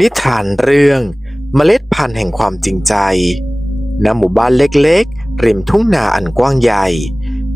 นิทานเรื่องเมล็ดพันธุ์แห่งความจริงใจ ณ หมู่บ้านเล็กๆ ริมทุ่งนาอันกว้างใหญ่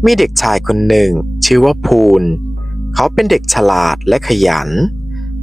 มีเด็กชายคนหนึ่ง ชื่อว่าภูนเขาเป็นเด็กฉลาดและขยัน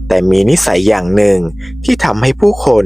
แต่มีนิสัยอย่างหนึ่งที่ทำให้ผู้คน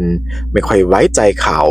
ไม่ค่อยไว้ใจเขา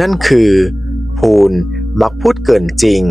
นั่นคือ ภูนมักพูดเกินจริง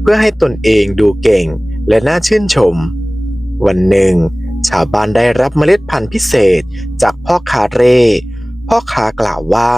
เพื่อให้ตนเองดูเก่งและน่าชื่นชม วันหนึ่ง ชาวบ้านได้รับเมล็ดพันธุ์พิเศษจากพ่อค้าเร่ พ่อค้ากล่าวว่า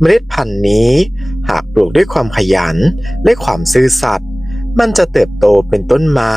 เมล็ดพันธุ์นี้หากปลูกด้วยความขยันและความซื่อสัตย์มันจะเติบโตเป็นต้นไม้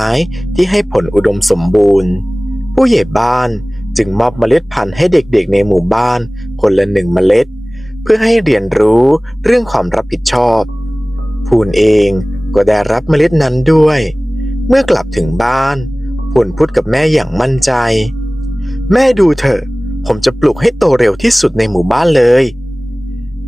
ที่ให้ผลอุดมสมบูรณ์ ผู้ใหญ่บ้านจึงมอบเมล็ดพันธุ์ให้เด็กๆในหมู่บ้านคนละหนึ่งเมล็ด เพื่อให้เรียนรู้เรื่องความรับผิดชอบพูนเองก็ได้รับเมล็ดนั้นด้วย เมื่อกลับถึงบ้าน พูนพูดกับแม่อย่างมั่นใจ แม่ดูเถอะ ผมจะปลูกให้โตเร็วที่สุดในหมู่บ้านเลย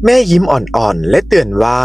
แม่ยิ้มอ่อนๆ และเตือนว่า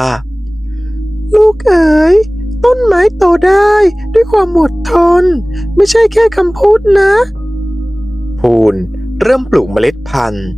ลูกเอ๋ยต้นไม้โตได้ด้วยความอดทน ไม่ใช่แค่คำพูดนะ พูนเริ่มปลูกเมล็ดพันธุ์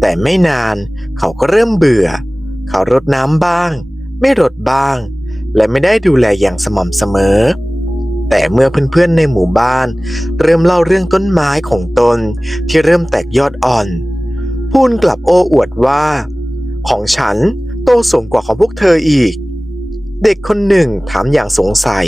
แต่ไม่นานเขาก็เริ่มเบื่อ เขารดน้ำบ้าง ไม่รดบ้าง และไม่ได้ดูแลอย่างสม่ำเสมอ แต่เมื่อเพื่อนๆในหมู่บ้าน เริ่มเล่าเรื่องต้นไม้ของตนที่เริ่มแตกยอดอ่อน พูนกลับโอ้อวดว่า ของฉันโตสูงกว่าของพวกเธออีก เด็กคนหนึ่งถามอย่างสงสัย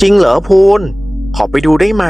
จริงเหรอพูนขอไปดูได้ไหม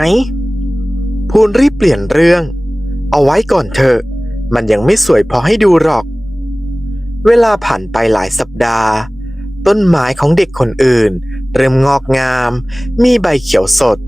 พูนรีบเปลี่ยนเรื่อง เอาไว้ก่อนเถอะ มันยังไม่สวยพอให้ดูหรอก เวลาผ่านไปหลายสัปดาห์ ต้นไม้ของเด็กคนอื่น เริ่มงอกงาม มีใบเขียวสด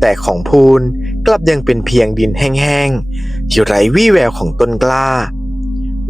แต่ของพูนกลับยังเป็นเพียงดินแห้งๆ ที่ไร้วี่แววของต้นกล้า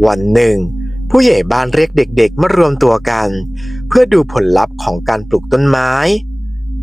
วันหนึ่ง ผู้ใหญ่บ้านเรียกเด็กๆ มารวมตัวกัน เพื่อดูผลลัพธ์ของการปลูกต้นไม้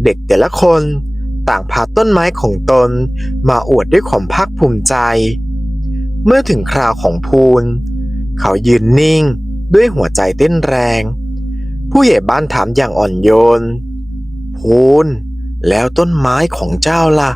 เด็กแต่ละคนต่างพาต้นไม้ของตนมาอวดด้วยความภาคภูมิใจ เมื่อถึงคราวของพูน เขายืนนิ่งด้วยหัวใจเต้นแรง ผู้ใหญ่บ้านถามอย่างอ่อนโยน พูนแล้วต้นไม้ของเจ้าล่ะ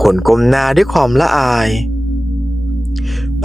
ผลกลมหน้าด้วยความละอาย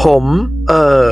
ผม เอ่อ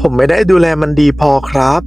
ผมไม่ได้ดูแลมันดีพอครับ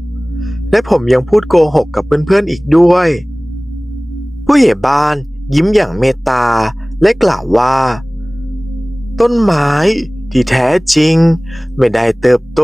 และผมยังพูดโกหกกับเพื่อนๆอีกด้วย ผู้ใหญ่บ้านยิ้มอย่างเมตตาและกล่าวว่า ต้นไม้ที่แท้จริง ไม่ได้เติบโต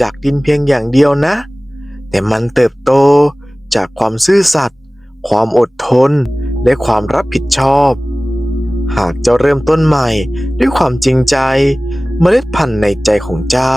จากดินเพียงอย่างเดียวนะ แต่มันเติบโตจากความซื่อสัตย์ ความอดทน และความรับผิดชอบ หากเจ้าเริ่มต้นใหม่ด้วยความจริงใจ เมล็ดพันธุ์ในใจของเจ้า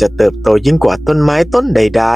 จะเติบโตยิ่งกว่าต้นไม้ต้นใด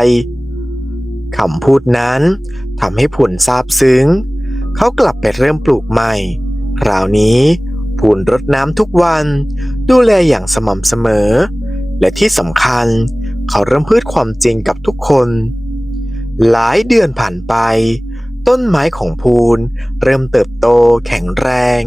ๆคำพูดนั้นทำให้ผุนซาบซึ้ง เขากลับไปเริ่มปลูกใหม่ คราวนี้ผุนรดน้ำทุกวัน ดูแลอย่างสม่ำเสมอ และที่สำคัญเขาเริ่มพูดความจริงกับทุกคน หลายเดือนผ่านไป ต้นไม้ของพูนเริ่มเติบโตแข็งแรง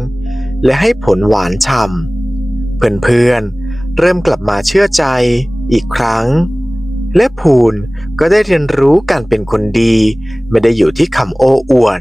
และให้ผลหวานฉ่ำเพื่อนๆเริ่มกลับมาเชื่อใจอีกครั้ง และพูนก็ได้เรียนรู้การเป็นคนดี ไม่ได้อยู่ที่คำโอ้อวด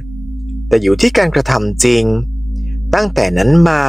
แต่อยู่ที่การกระทำจริง ตั้งแต่นั้นมา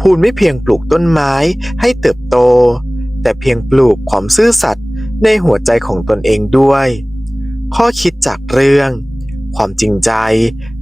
พูนไม่เพียงปลูกต้นไม้ให้เติบโต แต่เพียงปลูกความซื่อสัตย์ในหัวใจของตนเองด้วย ข้อคิดจากเรื่อง ความจริงใจ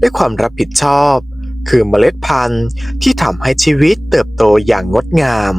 และความรับผิดชอบ คือเมล็ดพันธุ์ที่ทำให้ชีวิตเติบโตอย่างงดงาม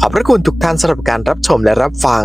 ขอบพระคุณทุกท่านสำหรับการรับชมและรับฟัง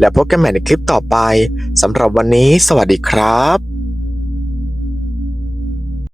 และพบกันใหม่ในคลิปต่อไปสำหรับวันนี้ สวัสดีครับ